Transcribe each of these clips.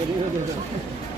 período. Né?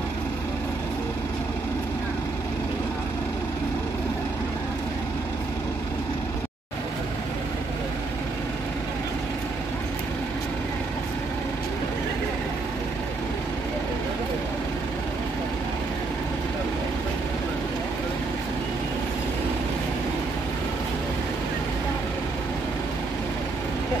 こ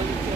んにちは。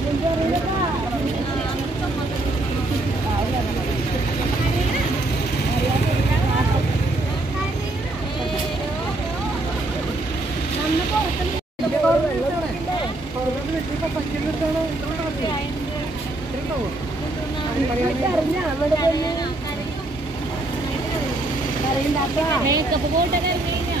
മേക്കപ്പ് പോയിട്ടൊക്കെ ഇറങ്ങിയാ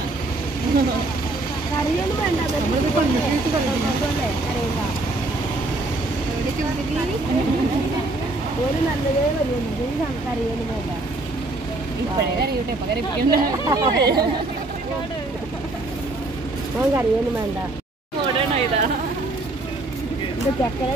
കറിയൊന്നും വേണ്ട ഒരു നല്ലതേ വരുന്നു കറിയൊന്നും വേണ്ട ഇപ്പഴേ കറിയൂട്ടെ ഇപ്പൊ കറിപ്പിക്കണ്ട ഞാൻ കറിയൊന്നും വേണ്ട. ഇത് ചക്കര